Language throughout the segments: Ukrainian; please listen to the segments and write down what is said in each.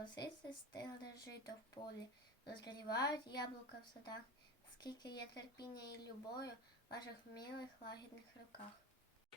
колоситься стигле жито в полі, дозрівають яблука в садах, скільки є терпіння і любові в ваших вмілих лагідних руках.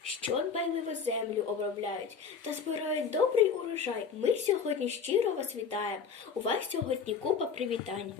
Що дбайливо землю обробляють та збирають добрий урожай. Ми сьогодні щиро вас вітаємо. У вас сьогодні купа привітань.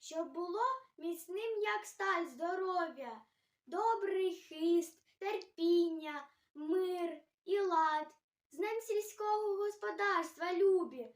щоб було міцним, як сталь здоров'я, добрий хист, терпіння, мир і лад, з Днем сільського господарства любі.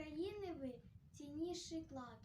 Для країни ви цінніший клад.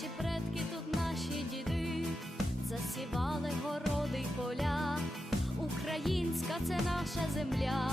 Наші предки тут, наші діди, засівали городи й поля, українська це наша земля.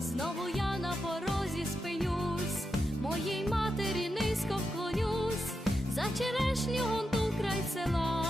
Знову я на порозі спинюсь, моїй матері низько вклонюсь, за черешню гонту край села,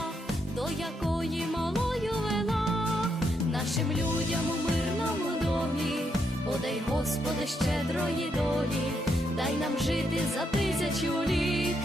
до якої малою вела, нашим людям у мирному домі. Подай, Господи, щедрої долі, дай нам жити за тисячу літ,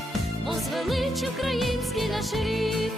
возвелич український наш рід.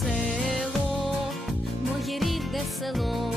Село, моє рідне село,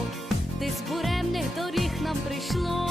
ти з буремних доріг нам прийшло,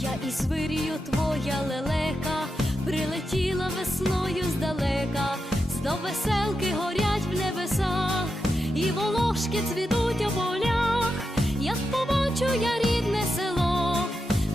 я із вирію твоя лелека, прилетіла весною здалека, знов веселки горять в небесах, і волошки цвітуть у полях, як побачу я рідне село,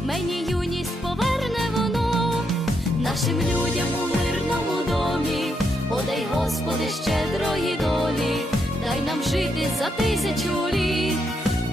мені юність поверне воно, нашим людям Господи, щедрої долі, дай нам жити за тисячу літ,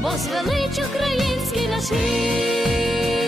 бо звелич український наш рід.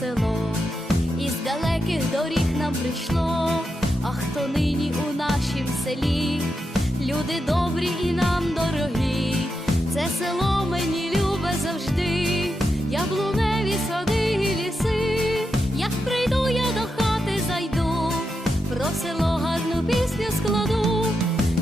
Село, із далеких доріг нам прийшло, а хто нині у нашім селі, люди добрі і нам дорогі, це село мені любе завжди, яблуневі сади і ліси, як прийду я до хати, зайду, про село гарну пісню складу,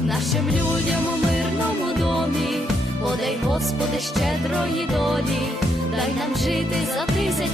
нашим людям у мирному домі. Подай, Господи, щедрої долі, дай нам жити за тисячу літ,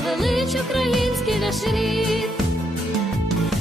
возвелич український наш рід,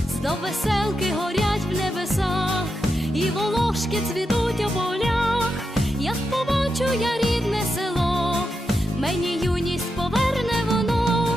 знов веселки горять в небесах, і волошки цвітуть у полях, як побачу я рідне село, мені юність поверне воно,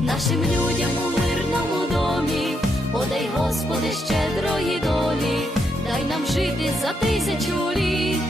нашим людям у мирному домі, подай, Господи, щедрої долі, дай нам жити за тисячу літ,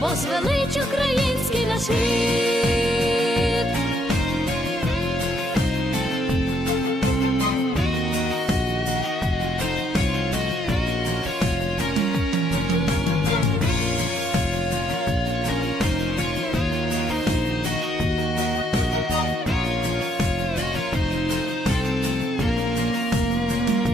бо звелич український наш рід.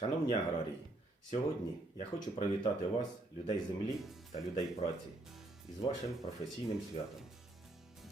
Шановні аграрії, сьогодні я хочу привітати вас, людей землі та людей праці, із вашим професійним святом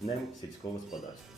Днем сільського господарства.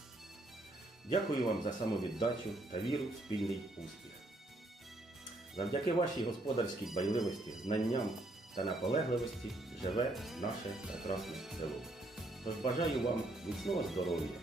Дякую вам за самовіддачу та віру в спільний успіх. Завдяки вашій господарській дбайливості, знанням та наполегливості живе наше прекрасне село. Тож бажаю вам міцного здоров'я,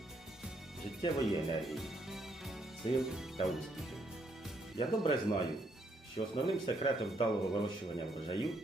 життєвої енергії, сил та успіхів. Я добре знаю, що основним секретом вдалого вирощування врожаю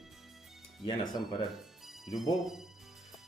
є насамперед любов,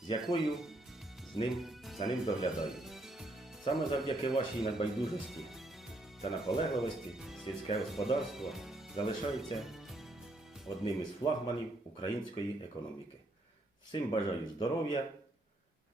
з якою з ним, за ним доглядають. Саме завдяки вашій небайдужості та наполегливості сільське господарство залишається одним із флагманів української економіки. Всім бажаю здоров'я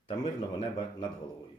та мирного неба над головою.